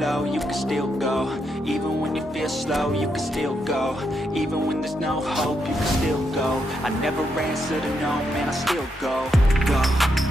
low, you can still go Even when you feel slow, you can still go Even when there's no hope, you can still go I never answer to no, man, I still go Go,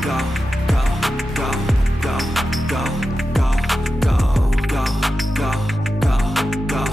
go, go, go, go, go, go, go, go, go, go, go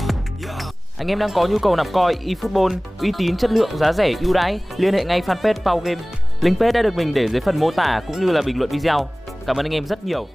yeah. Anh em đang có nhu cầu nạp coi eFootball uy tín, chất lượng, giá rẻ, ưu đãi, liên hệ ngay fanpage Pau Game. Link page đã được mình để dưới phần mô tả cũng như là bình luận video. Cảm ơn anh em rất nhiều.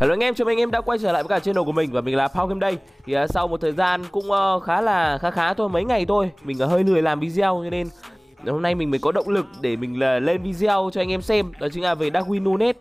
Hello anh em, chào mừng anh em đã quay trở lại với cả channel của mình và mình là Pau Game đây. Thì uh, sau một thời gian cũng uh, khá là khá khá thôi, mấy ngày thôi, mình uh, hơi lười làm video cho nên hôm nay mình mới có động lực để mình là lên video cho anh em xem, đó chính là về Darwin Nunes.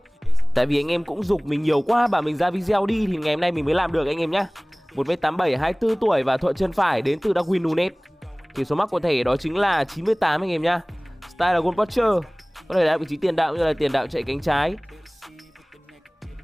Tại vì anh em cũng dục mình nhiều quá bảo mình ra video đi thì ngày hôm nay mình mới làm được anh em nhá. 1m87, 24 tuổi và thuận chân phải đến từ Darwin Nunes. Thì số mắc của thẻ đó chính là 98 anh em nhá. Style là goal có thể là vị trí tiền đạo như là tiền đạo chạy cánh trái.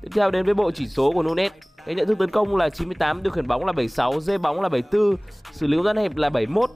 Tiếp theo đến với bộ chỉ số của Nunes. Cái nhận thức tấn công là 98, điều khiển bóng là 76, dê bóng là 74, xử lý gian hẹp là 71.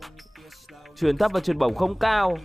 Truyền thấp và truyền bổng không cao.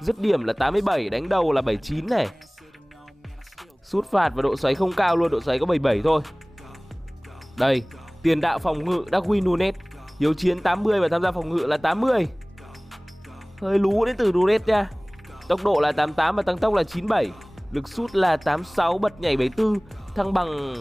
Dứt điểm là 87, đánh đầu là 79 này. Sút phạt và độ xoáy không cao luôn, độ xoáy có 77 thôi. Đây, tiền đạo phòng ngự Darwin Nunes, hiếu chiến 80 và tham gia phòng ngự là 80. Hơi lú đến từ Nunes nha. Tốc độ là 88 và tăng tốc là 97. Lực sút là 86, bật nhảy 74, thăng bằng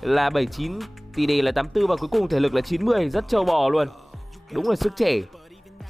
là 79, tỷ đề là 84 và cuối cùng thể lực là 90, rất trâu bò luôn. Đúng là sức trẻ.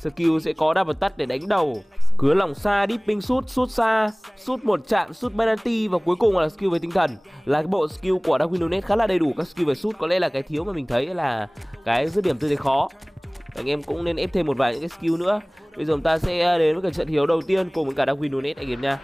Skill sẽ có double tắt để đánh đầu, cứa lòng xa, dipping sút, sút xa, sút một chạm, sút penalty và cuối cùng là skill về tinh thần. Là cái bộ skill của Darwin Nunes khá là đầy đủ các skill về sút, có lẽ là cái thiếu mà mình thấy là cái dứt điểm tư thế khó. Anh em cũng nên ép thêm một vài những cái skill nữa. Bây giờ chúng ta sẽ đến với cái trận hiếu đầu tiên cùng với cả Darwin Nunes anh em nha.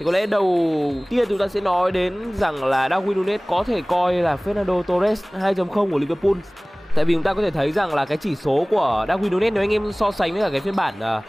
Thì có lẽ đầu tiên chúng ta sẽ nói đến rằng là Darwin Nunes có thể coi là Fernando Torres 2.0 của Liverpool. Tại vì chúng ta có thể thấy rằng là cái chỉ số của Darwin Nunes nếu anh em so sánh với cả cái phiên bản uh,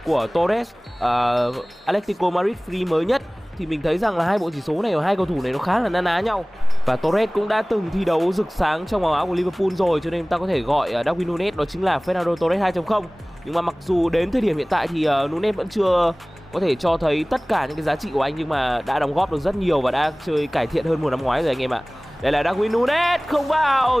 của Torres à, uh, Atletico Madrid free mới nhất thì mình thấy rằng là hai bộ chỉ số này và hai cầu thủ này nó khá là na ná nhau. Và Torres cũng đã từng thi đấu rực sáng trong màu áo của Liverpool rồi cho nên ta có thể gọi uh, Darwin Nunes đó chính là Fernando Torres 2.0. Nhưng mà mặc dù đến thời điểm hiện tại thì uh, Nunes vẫn chưa có thể cho thấy tất cả những cái giá trị của anh nhưng mà đã đóng góp được rất nhiều và đã chơi cải thiện hơn mùa năm ngoái rồi anh em ạ. Đây là Darwin Nunes, không vào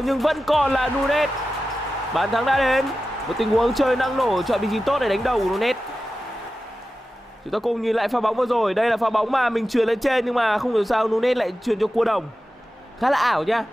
nhưng vẫn còn là Nunes. Bàn thắng đã đến. Một tình huống chơi năng nổ, chọn vị trí tốt để đánh đầu của Nunes. Chúng ta cùng nhìn lại pha bóng vừa rồi. Đây là pha bóng mà mình truyền lên trên nhưng mà không hiểu sao Nunes lại truyền cho cua đồng. Khá là ảo nha.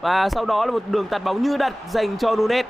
Và sau đó là một đường tạt bóng như đặt dành cho Nunes.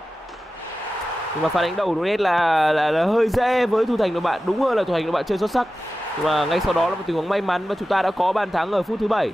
Nhưng mà pha đánh đầu của Nunes là, là là hơi dễ với thủ thành đội bạn, đúng hơn là thủ thành đội bạn chơi xuất sắc. Nhưng mà ngay sau đó là một tình huống may mắn và chúng ta đã có bàn thắng ở phút thứ bảy.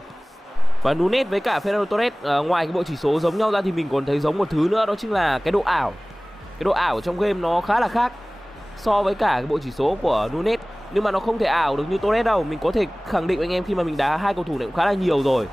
Và Nunes với cả Fernando Torres à, ngoài cái bộ chỉ số giống nhau ra thì mình còn thấy giống một thứ nữa đó chính là cái độ ảo. Cái độ ảo trong game nó khá là khác so với cả cái bộ chỉ số của Nunes nhưng mà nó không thể ảo được như Torres đâu. Mình có thể khẳng định với anh em khi mà mình đá hai cầu thủ này cũng khá là nhiều rồi.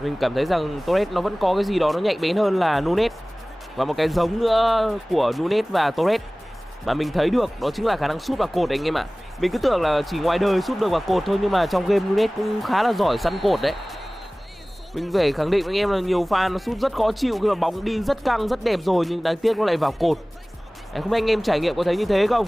Mình cảm thấy rằng Torres nó vẫn có cái gì đó nó nhạy bén hơn là Nunes. Và một cái giống nữa của Nunes và Torres mà mình thấy được đó chính là khả năng sút vào cột anh em ạ. Mình cứ tưởng là chỉ ngoài đời sút được vào cột thôi nhưng mà trong game Nunes cũng khá là giỏi săn cột đấy. Mình phải khẳng định với anh em là nhiều fan nó sút rất khó chịu khi mà bóng đi rất căng, rất đẹp rồi nhưng đáng tiếc nó lại vào cột. Đấy, không biết anh em trải nghiệm có thấy như thế không?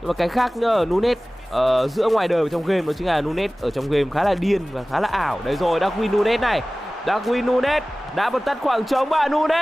Nhưng mà cái khác nữa ở Nunes uh, giữa ngoài đời và trong game đó chính là Nunes ở trong game khá là điên và khá là ảo. Đấy rồi, đã Darwin Nunes này. Darwin Nunes đã bật tắt khoảng trống và Nunes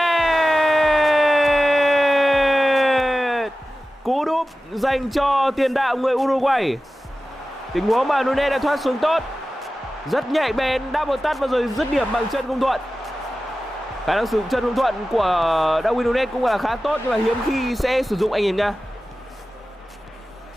cú đúp dành cho tiền đạo người Uruguay. Tình huống mà Nunes đã thoát xuống tốt. Rất nhạy bén, đã bật tắt và rồi dứt điểm bằng chân không thuận. Khả năng sử dụng chân không thuận của Darwin Nunes cũng là khá tốt nhưng mà hiếm khi sẽ sử dụng anh em nha.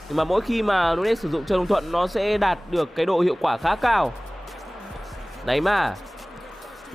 Nhưng mà mỗi khi mà Nunes sử dụng chân không thuận nó sẽ đạt được cái độ hiệu quả khá cao. Này mà.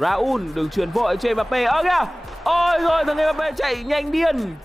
Raul đường truyền vội cho Mbappe. Ơ kìa. Ôi rồi thằng Mbappe chạy nhanh điên.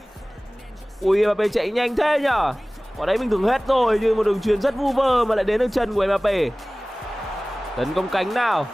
Ui Mbappe chạy nhanh thế nhở. Quả đấy mình thường hết rồi nhưng một đường truyền rất vu vơ mà lại đến được chân của Mbappe. Tấn công cánh nào.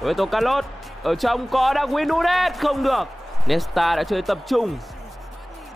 Roberto Carlos ở trong có Darwin Nunes không được. Nesta đã chơi tập trung.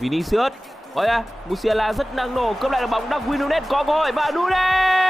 Vinicius Ôi à, Musiala rất năng nổ cướp lại được bóng Darwin Nunes có cơ hội và Nunes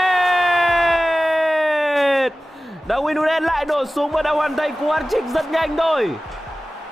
Darwin Nunes lại đổ súng và đã hoàn thành cú hat trích rất nhanh thôi.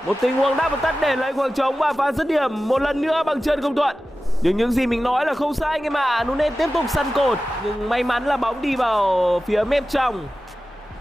Một tình huống đáp một tắt để lấy khoảng trống và phá dứt điểm một lần nữa bằng chân không thuận. Nhưng những gì mình nói là không sai anh em ạ. Nunes tiếp tục săn cột, nhưng may mắn là bóng đi vào phía mép trong.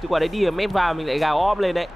Chứ quả đấy đi ở mép vào mình lại gào om lên đấy.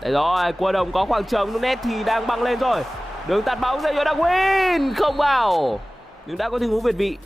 Đấy rồi, cua đồng có khoảng trống Nunes thì đang băng lên rồi. Đường tạt bóng dành cho Darwin không vào. Nhưng đã có tình huống việt vị.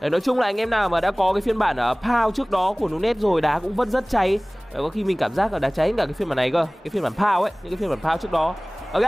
Đấy, nói chung là anh em nào mà đã có cái phiên bản ờ, ở Pau trước đó của Nunes rồi đá cũng vẫn rất cháy. Đấy, có khi mình cảm giác là đá cháy cả cái phiên bản này cơ cái phiên bản Pau ấy những cái phiên bản Pau trước đó. Ok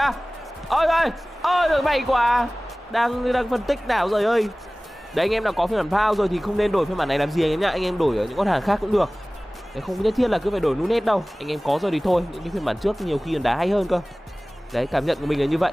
ôi ơi ôi được may quá. Đang đang phân tích nào rồi ơi. Đấy anh em nào có phiên bản Pau rồi thì không nên đổi phiên bản này làm gì anh em nhá. Anh em đổi ở những con hàng khác cũng được. Đấy không nhất thiết là cứ phải đổi Nunes đâu. Anh em có rồi thì thôi những cái phiên bản trước nhiều khi còn đá hay hơn cơ. Đấy cảm nhận của mình là như vậy.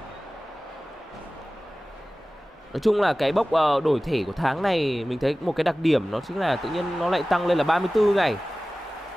Nói chung là cái bốc uh, đổi thể của tháng này mình thấy một cái đặc điểm nó chính là tự nhiên nó lại tăng lên là 34 ngày.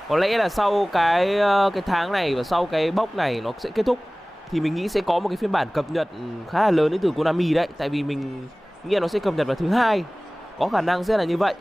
Có lẽ là sau cái uh, cái tháng này và sau cái bốc này nó sẽ kết thúc thì mình nghĩ sẽ có một cái phiên bản cập nhật ừ, khá là lớn đến từ Konami đấy, tại vì mình nghĩ là nó sẽ cập nhật vào thứ hai. Có khả năng sẽ là như vậy.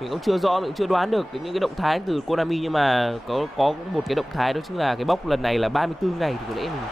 Mình cũng chưa rõ, mình cũng chưa đoán được những cái động thái từ Konami nhưng mà có có một cái động thái đó chính là cái bốc lần này là 34 ngày thì có lẽ mình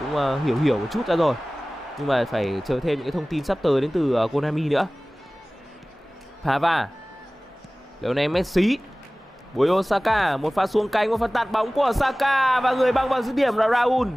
cũng uh, hiểu hiểu một chút ra rồi nhưng mà phải chờ thêm những cái thông tin sắp tới đến từ uh, Konami nữa. Phá va. Lần này Messi. Buổi Osaka một pha xuống cánh một pha tạt bóng của Saka và người băng vào dứt điểm là Raul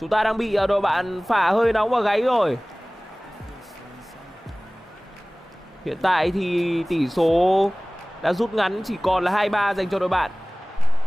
chúng ta đang bị uh, đội bạn phả hơi nóng vào gáy rồi. Hiện tại thì tỷ số đã rút ngắn chỉ còn là 2-3 dành cho đội bạn.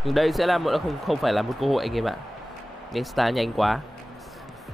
Nhưng đây sẽ là một không không phải là một cơ hội anh em ạ. Nesta nhanh quá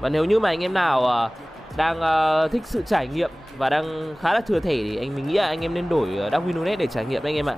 và nếu như mà anh em nào uh, đang uh, thích sự trải nghiệm và đang khá là thừa thể thì anh mình nghĩ là anh em nên đổi uh, Darwin để trải nghiệm anh em ạ.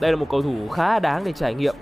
Đây là một cầu thủ khá đáng để trải nghiệm.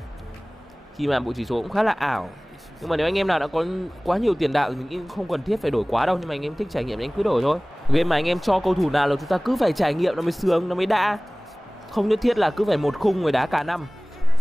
Khi mà bộ chỉ số cũng khá là ảo. Nhưng mà nếu anh em nào đã có quá nhiều tiền đạo thì mình cũng không cần thiết phải đổi quá đâu nhưng mà anh em thích trải nghiệm thì anh cứ đổi thôi. Game mà anh em cho cầu thủ nào là chúng ta cứ phải trải nghiệm nó mới sướng, nó mới đã. Không nhất thiết là cứ phải một khung người đá cả năm.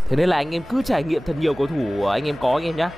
Thế nên là anh em cứ trải nghiệm thật nhiều cầu thủ anh em có anh em nhá.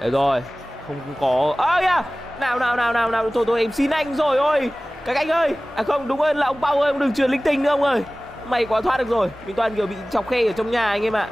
Đấy rồi, không có ơ à, kìa! Nào nào nào nào nào thôi thôi em xin anh rồi ôi! Các anh ơi! À không đúng ơi là ông bao ơi ông đừng truyền linh tinh nữa ông ơi! Mày quá thoát được rồi mình toàn kiểu bị chọc khe ở trong nhà anh em ạ.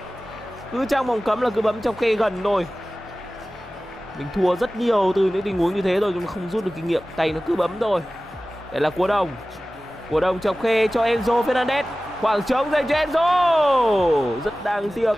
Cứ trong vòng cấm là cứ bấm chọc khe gần rồi mình thua rất nhiều từ những tình huống như thế rồi nhưng mà không rút được kinh nghiệm. Tay nó cứ bấm thôi. Đây là cua đồng. Cua đồng chọc khe cho Enzo Fernandez. Khoảng trống dành cho Enzo! Rất đáng tiếc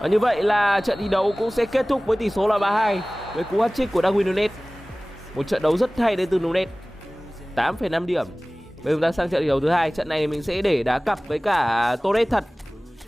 và như vậy là trận thi đấu cũng sẽ kết thúc với tỷ số là 3-2 với cú hat-trick của Darwin Nunes. Một trận đấu rất hay đến từ Nunes. 8,5 điểm. Bây giờ chúng ta sang trận thi đấu thứ hai. Trận này mình sẽ để đá cặp với cả Torres thật.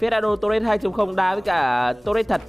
Fernando Torres 2.0 đá với cả Torres thật.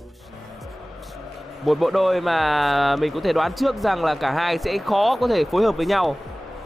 Một bộ đôi mà mình có thể đoán trước rằng là cả hai sẽ khó có thể phối hợp với nhau.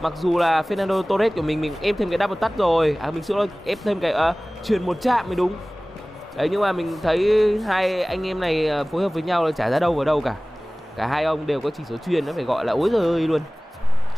Mặc dù là Fernando Torres của mình mình ép thêm cái double touch rồi. À mình xin lỗi, ép thêm cái ờ, uh, truyền một chạm mới đúng đấy nhưng mà mình thấy hai anh em này à, phối hợp với nhau là chả ra đâu vào đâu cả. Cả hai ông đều có chỉ số truyền nó phải gọi là ối giời ơi luôn.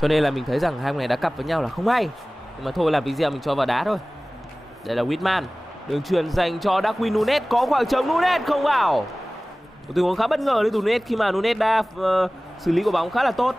Cho nên là mình thấy rằng hai ông này đã cặp với nhau là không hay. Nhưng mà thôi làm video mình cho vào đá thôi. Đây là Whitman. Đường truyền dành cho Darwin Nunes. Có khoảng trống Nunes không vào? Một tình huống khá bất ngờ đấy từ Nunes khi mà Nunes đã uh, xử lý của bóng khá là tốt.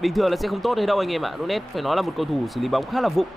Bình thường là sẽ không tốt thế đâu anh em ạ. Nunes phải nói là một cầu thủ xử lý bóng khá là vụng.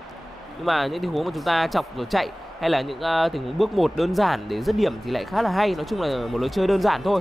Nhưng mà những tình huống mà chúng ta chọc rồi chạy hay là những uh, tình huống bước một đơn giản để dứt điểm thì lại khá là hay. Nói chung là một lối chơi đơn giản thôi.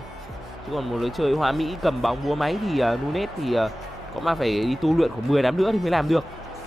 Chứ còn một lối chơi hóa mỹ cầm bóng búa máy thì uh, Nunes thì uh, có mà phải đi tu luyện khoảng 10 năm nữa thì mới làm được.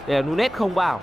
Đây là Nunes không vào.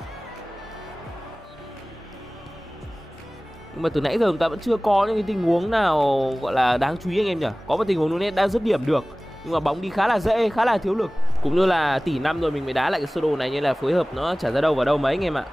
Nhưng mà từ nãy giờ chúng ta vẫn chưa có những cái tình huống nào gọi là đáng chú ý anh em nhỉ? Có một tình huống Nunes đã dứt điểm được nhưng mà bóng đi khá là dễ khá là thiếu lực. Cũng như là tỷ năm rồi mình mới đá lại cái sơ đồ này như là phối hợp nó chả ra đâu vào đâu mấy anh em ạ.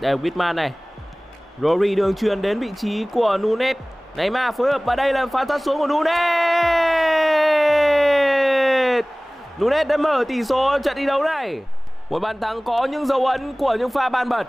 Đây là Whitman này. Rory đường truyền đến vị trí của Nunes. Neymar phối hợp và đây là pha thoát xuống của Nunes. Nunes đã mở tỷ số trận thi đấu này. Một bàn thắng có những dấu ấn của những pha ban bật.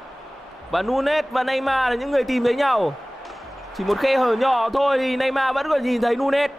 Và Nunes và Neymar là những người tìm thấy nhau. Chỉ một khe hở nhỏ thôi thì Neymar vẫn còn nhìn thấy Nunes.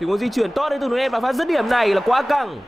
Thì muốn di chuyển tốt đến từ Nunes và pha dứt điểm này là quá căng.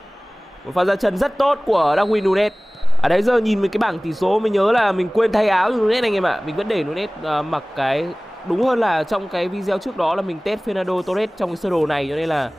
Một pha ra chân rất tốt của Darwin Nunes ở đấy giờ nhìn cái bảng tỷ số mình nhớ là mình quên thay áo cho Nunes anh em ạ. Mình vẫn để Nunes uh, à, mặc cái đúng hơn là trong cái video trước đó là mình test Fernando Torres trong cái sơ đồ này cho nên là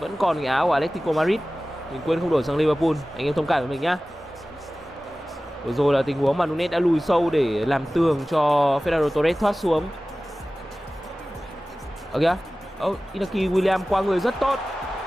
vẫn còn cái áo của Atletico Madrid. Mình quên không đổi sang Liverpool. Anh em thông cảm với mình nhá. Vừa rồi là tình huống mà Nunes đã lùi sâu để làm tường cho Fernando Torres thoát xuống. Ở kìa oh, Inaki William qua người rất tốt.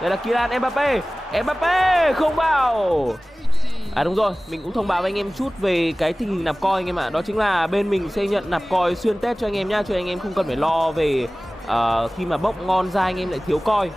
Đây là Kylian Mbappe Mbappe không vào. À đúng rồi, mình cũng thông báo với anh em chút về cái tình hình nạp coi anh em ạ. Đó chính là bên mình sẽ nhận nạp coi xuyên Tết cho anh em nhá, cho anh em không cần phải lo về uh, khi mà bốc ngon ra anh em lại thiếu coi.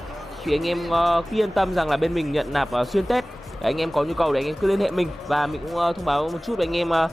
Thì anh em uh, cứ yên tâm rằng là bên mình nhận nạp uh, xuyên Tết. Để anh em có nhu cầu để anh em cứ liên hệ mình và mình cũng uh, thông báo một chút với anh em uh,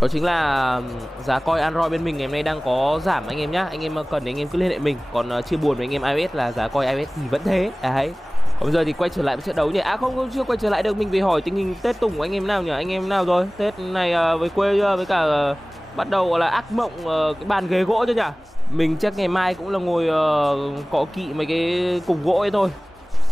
đó chính là giá coi Android bên mình ngày hôm nay đang có giảm anh em nhá. Anh em cần thì anh em cứ liên hệ mình. Còn uh, chia buồn với anh em iOS là giá coi iOS thì vẫn thế. Đấy. Còn bây giờ thì quay trở lại với trận đấu nhỉ? À không, không chưa quay trở lại được. Mình về hỏi tình hình Tết Tùng của anh em nào nhỉ? Anh em nào rồi? Tết này uh, với quê chưa? với cả uh, Bắt đầu gọi là ác mộng uh, cái bàn ghế gỗ chưa nhỉ? Mình chắc ngày mai cũng là ngồi uh, cọ kỵ mấy cái cục gỗ ấy thôi.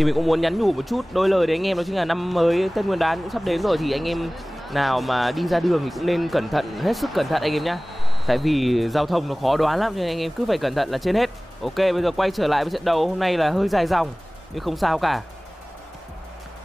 Thì mình cũng muốn nhắn nhủ một chút Đôi lời đến anh em đó chính là năm mới Tết Nguyên đán cũng sắp đến rồi Thì anh em nào mà đi ra đường thì cũng nên cẩn thận Hết sức cẩn thận anh em nhá. Tại vì giao thông nó khó đoán lắm Cho nên anh em cứ phải cẩn thận là trên hết. Ok bây giờ quay trở lại với trận đấu. Hôm nay là hơi dài dòng nhưng không sao cả.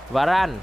Varan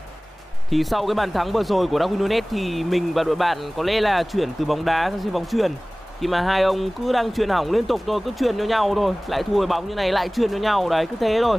thì sau cái bàn thắng vừa rồi của Darwin Nunes thì mình và đội bạn có lẽ là chuyển từ bóng đá sang bóng truyền khi mà hai ông cứ đang truyền hỏng liên tục thôi, cứ truyền cho nhau thôi. Lại thua bóng như này, lại truyền cho nhau. Đấy, cứ thế thôi.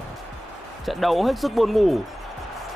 Trận đấu hết sức buồn ngủ.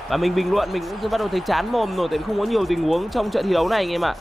Và mình bình luận, mình cũng bắt đầu thấy chán mồm rồi, tại vì không có nhiều tình huống trong trận thi đấu này anh em ạ.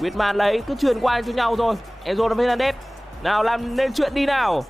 Griezmann lấy, cứ truyền qua cho nhau thôi. Enzo Fernandez nào, làm nên chuyện đi nào.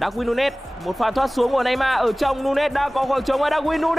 Darwin Nunes, Một pha thoát xuống của Neymar Ở trong Nunes đã có khoảng trống và Darwin Nunes.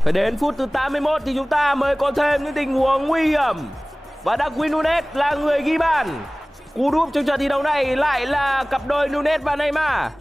Phải đến phút thứ 81 thì chúng ta mới có thêm những tình huống nguy hiểm. Và Darwin Nunes là người ghi bàn. Cú đúp trong trận thi đấu này lại là cặp đôi Nunes và Neymar.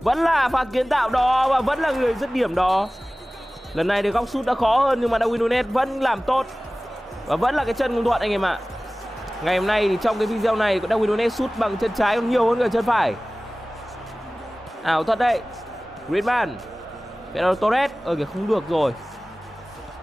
Vẫn là pha kiến tạo đó và vẫn là người dứt điểm đó. Lần này thì góc sút đã khó hơn nhưng mà Darwin Nunes vẫn làm tốt. Và vẫn là cái chân công thuận anh em ạ. Ngày hôm nay thì trong cái video này có Darwin Nunes sút bằng chân trái còn nhiều hơn cả chân phải. Ảo thật đấy. Griezmann. Fernando Torres. ở kìa không được rồi.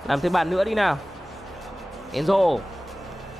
Làm thêm bàn nữa đi nào. Enzo.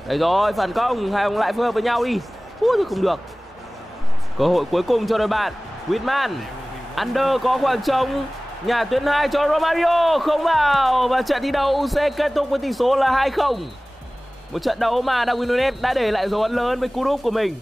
Đấy rồi, phản công, hai ông lại phối hợp với nhau đi. Úi thì không được. Cơ hội cuối cùng cho đội bạn. Griezmann. Under có khoảng trống. Nhà tuyến 2 cho Romario không vào và trận thi đấu sẽ kết thúc với tỷ số là 2-0. Một trận đấu mà Darwin Nunes đã để lại dấu ấn lớn với cú đúp của mình.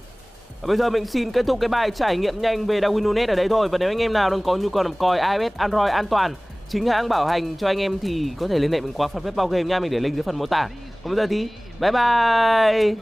Và bây giờ mình xin kết thúc cái bài trải nghiệm nhanh về Darwin Nunes ở đây thôi. Và nếu anh em nào đang có nhu cầu làm coi iOS, Android an toàn, Chính hãng bảo hành cho anh em thì có thể liên hệ mình qua fanpage bao game nha. Mình để link dưới phần mô tả. Còn bây giờ thì bye bye!